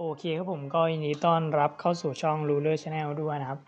โอเคครับผมก็ยินดีต้อนรับเข้าสู่ช่อง Ruler Channel ด้วยนะครับ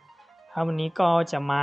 ครับวันนี้ก็จะมา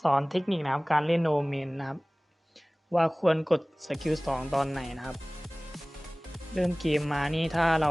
สอนเทคนิคนะครับการเล่นโนเมนนะครับ ว่าควรกดสกิล2ตอนไหนนะครับ เริ่มเกมมานี่ถ้าเรา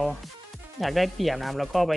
อยากได้เปรียบนะครับ แล้วก็ไป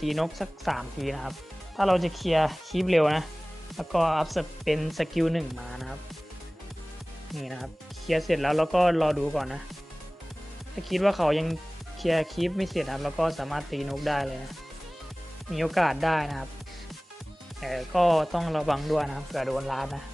ตีนกสัก 3 ทีนะครับ ถ้าเราจะเคลียร์คลิปเร็วนะ แล้วก็อัพเป็นสกิลหนึ่งมานะครับนี่นะครับ เคลียร์เสร็จแล้วเราก็รอดูก่อนนะ ถ้าคิดว่าเขายัง เคลียร์คลิปไม่เสร็จครับ แล้วก็สามารถตีนกได้เลยนะมีโอกาสได้นะครับแต่ก็ต้องระวังด้วยนะครับเผื่อโดนลาดนะ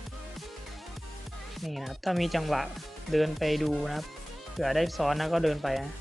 นี่นะครับถ้ามีจังหวะเดินไปดูนะครับเผื่อได้ซ้อนนะก็เดินไปนะ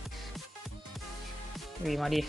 วีมาดิ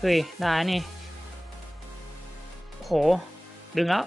เฮ้ยได้นี่โหดึงแล้ว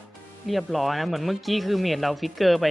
เรียบร้อยนะเหมือนเมื่อกี้คือเมดเราฟิกเกอร์ไป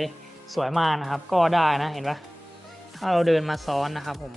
สวยมากนะครับ ก็ได้นะเห็นปะ ถ้าเราเดินมาซ้อนนะครับผม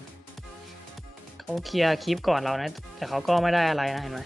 เขาเคลียร์คลิปก่อนเรานะ แต่เขาก็ไม่ได้อะไรนะเห็นไหม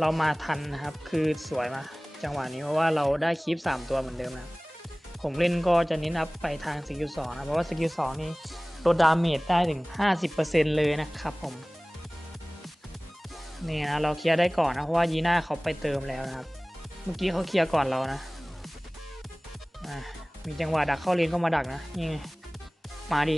เรามาทันนะครับ คือสวยมาจังหวะนี้เพราะว่าเราได้คลิป 3 ตัวเหมือนเดิมนะผมเล่นก็จะเน้นอัพไปทางสกิลสองนะเพราะว่าสกิลสองนี่ลดดาเมจได้ถึง 50%เลยนะครับผมนี่นะเราเคลียร์ได้ก่อนนะเพราะว่ายีน่าเขาไปเติมแล้วนะครับ เมื่อกี้เขาเคลียร์ก่อนเรานะมีจังหวะดักเข้าเลนก็มาดักนะนี่ไง มาดิ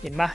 เห็นปะ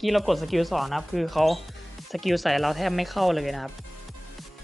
กี้เรากดสกิลสองนะครับ คือเขาสกิลใส่เราแทบไม่เข้าเลยนะครับ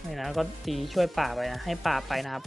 นี่นะก็ตีช่วยป่าไปนะ ให้ป่าไปนะครับ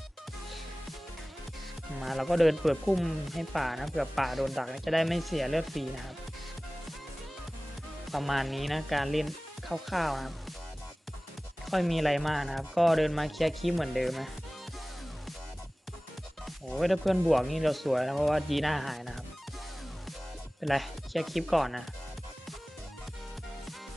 มาเราก็เดินเปิดพุ่มให้ป่านะเผื่อป่าโดนดักจะได้ไม่เสียเลือดฟรีนะครับ ประมาณนี้นะการเล่นคร่าวๆนะครับ ค่อยมีอะไรมากนะครับ ก็เดินมาเคลียร์คีบเหมือนเดิมนะโอ้ยถ้าเพื่อนบวกนี่เราสวยนะเพราะว่าดีหน้าหายนะครับ เป็นไรเคลียร์คลิปก่อนนะ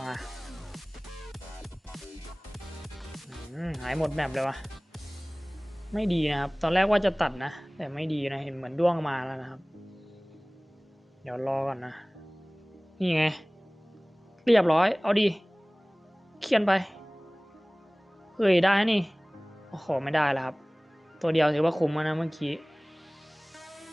มาหายหมดแมปเลยวะไม่ดีนะครับ ตอนแรกว่าจะตัดนะ แต่ไม่ดีนะ เห็นเหมือนด้วงมาแล้วนะครับ เดี๋ยวรอก่อนนะ นี่ไง เรียบร้อย เอาดี เขียนไป เฮ้ย ได้นี่ โอ้โห ไม่ได้แล้วครับ ตัวเดียวถือว่าคุ้มแล้วนะเมื่อกี้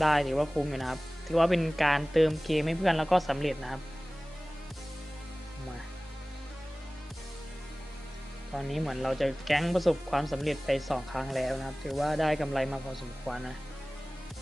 ได้ถือว่าคุ้มอยู่นะครับ ถือว่าเป็นการเติมเกมให้เพื่อนแล้วก็สำเร็จนะครับมาตอนนี้เหมือนเราจะแก๊งประสบความสำเร็จไปสองครั้งแล้วนะครับ ถือว่าได้กำไรมาพอสมควรนะ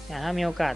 อย่างถ้ามีโอกาส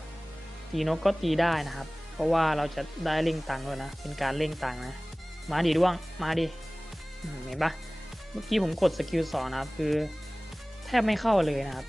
ตีนกก็ตีได้นะครับ เพราะว่าเราจะได้เล่งตังค์ด้วยนะ เป็นการเล่งตังค์นะ มาดีด้วง มาดีเห็นปะเมื่อกี้ผมกดสกิลสองนะครับ คือแทบไม่เข้าเลยนะครับ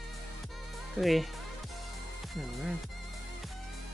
เฮ้ยหืม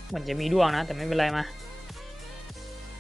เหมือนจะมีดวงนะ แต่ไม่เป็นไรมา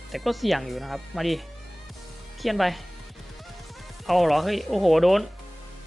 แต่ก็เสี่ยงอยู่นะครับ มาดิเคียนไป เอาเหรอเฮ้ยโอ้โหโดน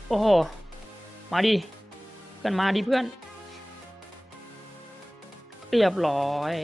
โอ้โห มาดิเพื่อนมาดิเพื่อน เรียบร้อย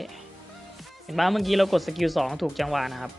เห็นปะเมื่อกี้เรากดสกิลสองถูกจังหวะนะครับ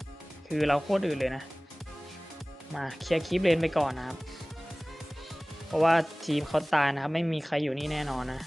คือเราโคตรอื่นเลยนะ มาเคลียร์คลิปเลนไปก่อนนะครับ เพราะว่าทีมเขาตายนะครับ ไม่มีใครอยู่นี่แน่นอนนะ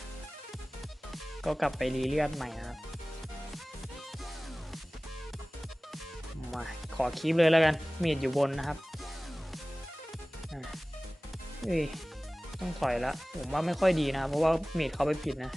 ก็กลับไปรีเลือดใหม่นะครับ มา ขอคลิปเลยแล้วกันเมีดอยู่บนนะครับเอ้ยต้องถอยละ ผมว่าไม่ค่อยดีนะ เพราะว่าเมีดเขาไปผิดนะ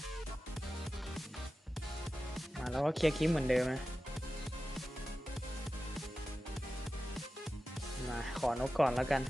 มาแล้วก็เคลียร์คลิปเหมือนเดิมนะ มาขอนกก่อนแล้วกัน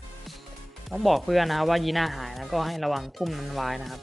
ต้องบอกเพื่อนนะว่ายีน่าหายนะก็ให้ระวังพุ่มมันวายนะครับ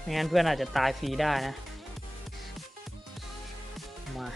ไม่งั้นเพื่อนอาจจะตายฟรีได้นะ มา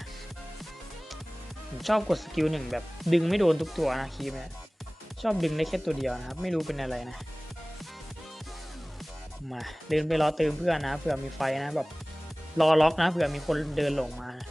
ผมชอบกดสกิลหนึ่งแบบดึงไม่โดนทุกตัวนะคีมเนี่ยชอบดึงได้แค่ตัวเดียวนะครับ ไม่รู้เป็นอะไรนะ มาเดินไปรอเติมเพื่อนนะเผื่อมีไฟนะแบบรอล็อกนะเผื่อมีคนเดินหลงมานะ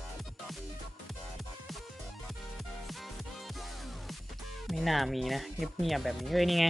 ไม่น่ามีนะเงียบๆแบบนี้เฮ้ยนี่ไง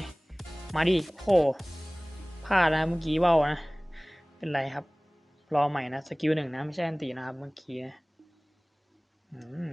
มาดิโหพลาดนะเมื่อกี้เบ้านะ เป็นไรครับ รอใหม่นะสกิลหนึ่งนะไม่ใช่อันตีนะครับเมื่อกี้นะ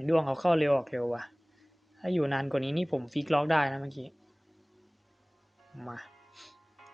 ดวงเขาเข้าเร็วออกเร็วว่ะ ถ้าอยู่นานกว่านี้นี่ผมฟิกล็อกได้นะเมื่อกี้ มา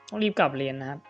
ต้องรีบกลับเรียนนะครับ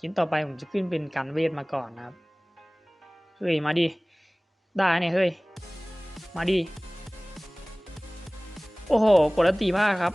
ชิ้นต่อไปผมจะขึ้นเป็นการเวทมาก่อนนะครับ เฮ้ย มาดิ ได้เนี่ยเฮ้ย มาดิ โอ้โห กดล้วตีพลาดครับ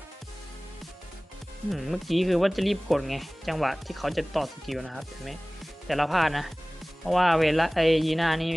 อืมเมื่อกี้คือว่าจะรีบกดไง จังหวะที่เขาจะต่อสกิลนะครับเห็นไหมแต่เราพลาดนะ เพราะว่าเวลาไอยีน่านี่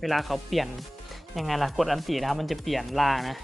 เวลาเขาเปลี่ยนยังไงล่ะกดอันตีนะครับมันจะเปลี่ยนล่างนะ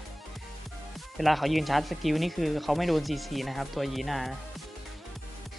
เวลาเขายืนชาร์จสกิลนี่คือเขาไม่โดนซีซีนะครับ ตัวยีน่านะ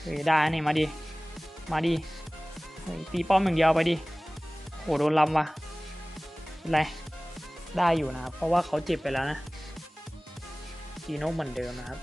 เฮ้ยได้นี่มาดิ มาดิเฮ้ยตีป้อมอย่างเดียวไปดิโหโดนลำวะเป็นไรได้อยู่นะครับ เพราะว่าเขาเจ็บไปแล้วนะจีโน่เหมือนเดิมนะครับ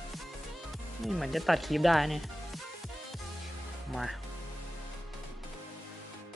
นี่เหมือนจะตัดคลิปได้เนี่ยมา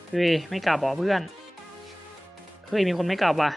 เฮ้ยไม่กลับบอกเพื่อน ฮ้ยมีคนไม่กลับว่ะ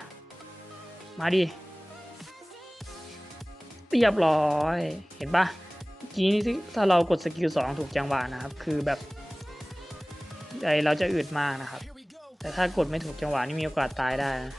มาดิเรียบร้อย เห็นปะเมื่อกี้นี่ถ้าเรากดสกิลสองถูกจังหวะนะครับ คือแบบใจเราจะอึดมากนะครับ แต่ถ้ากดไม่ถูกจังหวะนี่มีโอกาสตายได้นะ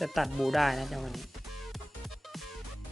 จะตัดบูได้นะจังหวะนี้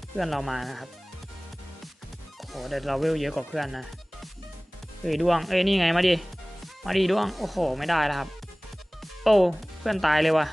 เพื่อนเรามานะครับโหแต่เราเวลเยอะกว่าเพื่อนนะเอ้ยดวง เอ้ยนี่ไงมาดิ มาดิดวง โอ้โห ไม่ได้แล้วครับ อ้เพื่อนตายเลยว่ะ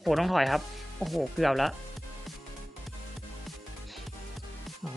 โหต้องถอยครับ โอ้โห เกือบแล้ว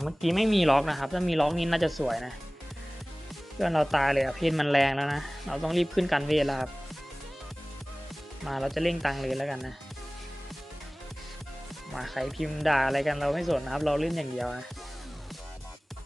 เมื่อกี้ไม่มีล็อกนะครับ ถ้ามีล็อกนี่น่าจะสวยนะ เพื่อนเราตายเลยอะเพนมันแรงแล้วนะ เราต้องรีบขึ้นกันเวทแล้วครับ มาเราจะเร่งตังเลยแล้วกันนะ มาใครพิมพ์ด่าอะไรกันเราไม่สนนะครับ เราเล่นอย่างเดียวนะ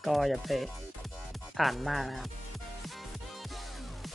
ก็อย่าไปอ่านมากนะครับ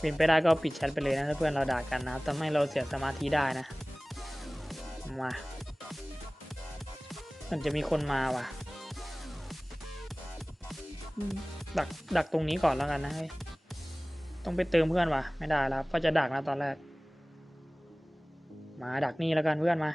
เป็นไปได้ก็ปิดแชทไปเลยนะถ้าเพื่อนเราด่ากันนะครับทำให้เราเสียสมาธิได้นะ มามันจะมีคนมาว่ะอืมดักดักตรงนี้ก่อนแล้วกันนะเฮ้ยต้องไปเติมเพื่อนว่ะ ไม่ได้แล้วก็จะดักนะตอนแรก มาดักนี่แล้วกันเพื่อนมา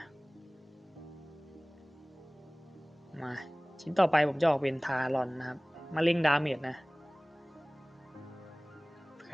มา ชิ้นต่อไปผมจะออกเป็นทารอนนะครับ มาเล่งดาเมจนะใ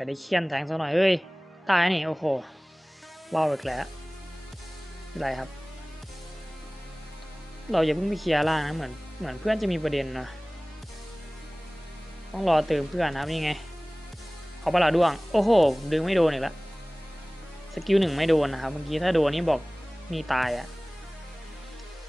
ครได้เคี่ยนแทงสักหน่อยเฮ้ย ตายนี่ โอ้โหว้าวอีกแล้วไม่ไรครับ เราอย่าเพิ่งไปเคลียร์ล่างนะเหมือนเหมือนเพื่อนจะมีประเด็นนะต้องรอเติมเพื่อนนะครับนี่ไงเอาปลาด้วง โอ้โห ดึงไม่โดนอีกแล้วสกิลหนึ่งไม่โดนนะครับเมื่อกี้ถ้าโดนนี่บอกมีตายอะ่ะ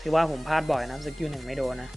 ถือว่าผมพลาดบ่อยนะสกิลหนึ่งไม่โดนนะ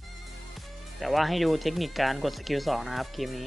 แต่ว่าให้ดูเทคนิคการกดสกิลสองนะครับเกมนี้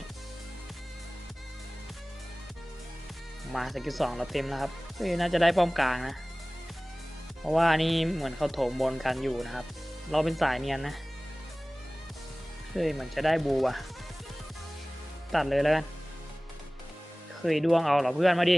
มาสกิลสองเราเต็มแล้วครับเฮ้ยน่าจะได้ป้อมกลางนะ เพราะว่านี่เหมือนเขาโถมบนกันอยู่นะครับ เราเป็นสายเนียนนะเฮ้ยเหมือนจะได้บูว่ะ ตัดเลยแล้วกัน เคยดวงเอาเหรอเพื่อนมาดิ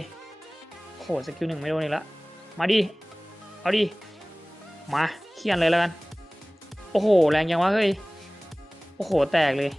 โหสกิลหนึ่งไม่โดนอีกแล้วมาดิ เอาดิ มาเคียนเลยแล้วกัน โอ้โห แรงยังวะเฮ้ย โอ้โห แตกเลย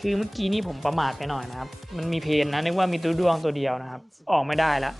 คือเมื่อกี้นี่ผมประมาทไปหน่อยนะครับ มันมีเพนนะนึกว่ามีตัวดวงตัวเดียวนะครับ ออกไม่ได้แล้ว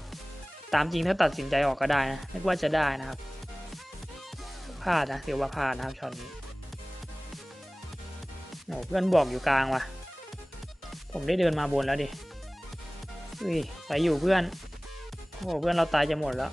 ตามจริงถ้าตัดสินใจออกก็ได้นะนึกว่าจะได้นะครับพลาดนะถือว่าพลาดนะครับช็อตนี้โอ้เพื่อนบอกอยู่กลางว่ะ ผมได้เดินมาบนแล้วดิเฮ้ยไปอยู่เพื่อนโอ้เพื่อนเราตายจะหมดแล้ว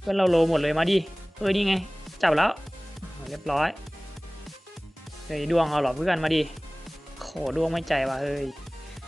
เพื่อนเราโลหมดเลยมาดิเอ้ยนี่ไง จับแล้วเรียบร้อย เฮ้ยดวงเอาหรอเพื่อนมาดิโหดวงไม่ใจว่ะเฮ้ย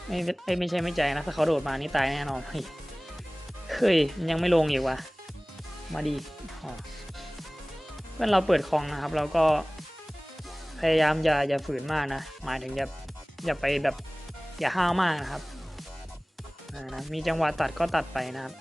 ไม่ไม่ไม่ใช่ไม่ใจนะถ้าเขาโดดมานี่ตายแน่นอนเฮ้ยเฮ้ยมันยังไม่ลงอีกว่ะมาดิอ๋อเพื่อนเราเปิดคลองนะครับ เราก็พยายามอย่าอย่าฝืนมากนะหมายถึงอย่าอย่าไปแบบอย่าห้าวมากนะครับอ่านะมีจังหวะตัดก็ตัดไปนะครับ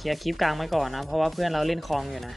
เคลียร์คลิปกลางไว้ก่อนนะ เพราะว่าเพื่อนเราเล่นคลองอยู่นะ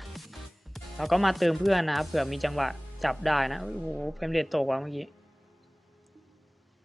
เราก็มาเติมเพื่อนนะครับเผื่อมีจังหวะจับได้นะ โอ้โหเฟรมเรทตกว่ะเมื่อกี้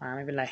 มาไม่เป็นไร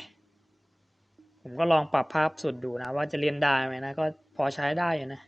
ผมก็ลองปรับภาพสุดดูนะ ว่าจะเล่นได้ไหมนะ ก็พอใช้ได้อยู่นะ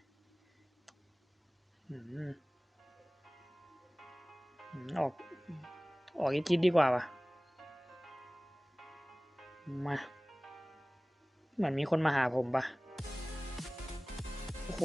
อืมออก ออกอีกทิศดีกว่าว่ะ มา เหมือนมีคนมาหาผมปะ โอ้โห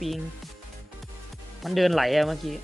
ปิง มันเดินไหลอะเมื่อกี้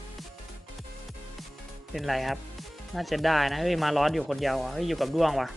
เป็นไรครับ น่าจะได้นะ เฮ้ย มาลอสอยู่คนเดียวอะ เฮ้ย อยู่กับด้วงว่ะ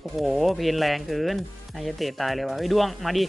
โอ้โห เพนแรงเกินนายจะเตะตายเลยว่ะ เฮ้ย ด้วง มาดิ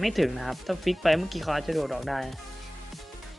ไม่ถึงนะครับ ถ้าฟิกไปเมื่อกี้เขาอาจจะโดดออกได้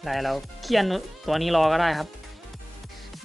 ได้เราเคียนตัวนี้รอก็ได้ครับ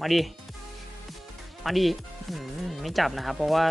มาดิ มาดิไม่จับนะครับ เพราะว่า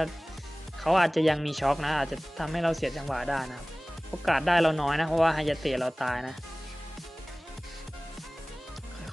เขาอาจจะยังมีช็อคนะ อาจจะทำให้เราเสียจังหวะได้นะครับ โอกาสได้เราน้อยนะ เพราะว่าฮายาเตะเราตายนะ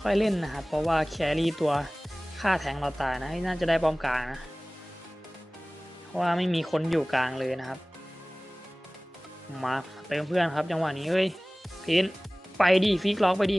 ค่อยๆเล่นนะครับ เพราะว่าแครี่ตัวฆ่าแทงเราตายนะเฮ้น่าจะได้ป้อมกลางนะ เพราะว่าไม่มีคนอยู่กลางเลยนะครับ มาเติมเพื่อนครับ จังหวะนี้เฮ้ยเพนไปดิฟิกล็อกไปดิ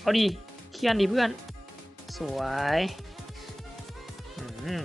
เอาดิเคียนดิเพื่อน สวย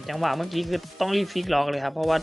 จังหวะเมื่อกี้คือต้องรีบฟิกล็อกเลยครับ เพราะว่า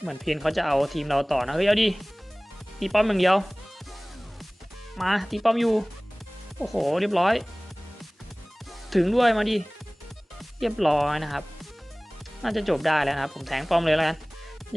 เหมือนเพียนเขาจะเอาทีมเราต่อนะเฮ้ยเอาดิ ตีป้อมอย่างเดียว มาตีป้อมอยู่ โอ้โห เรียบร้อย ถึงด้วยมาดิ เรียบร้อยนะครับ น่าจะจบได้แล้วนะครับ ผมแทงป้อมเลยแล้วกัน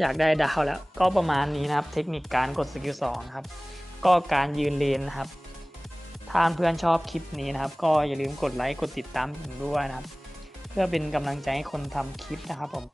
อยากได้ดาวแล้ว ก็ประมาณนี้นะครับ เทคนิคการกดสกิลสองครับ ก็การยืนเลนนะครับ ถ้าเพื่อนชอบคลิปนี้นะครับ ก็อย่าลืมกดไลค์ กดติดตามผมด้วยนะครับ เพื่อเป็นกำลังใจให้คนทำคลิปนะครับผม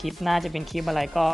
คลิปหน้าจะเป็นคลิปอะไรก็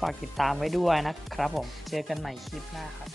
ฝากติดตามไว้ด้วยนะครับผม เจอกันใหม่คลิปหน้าครับ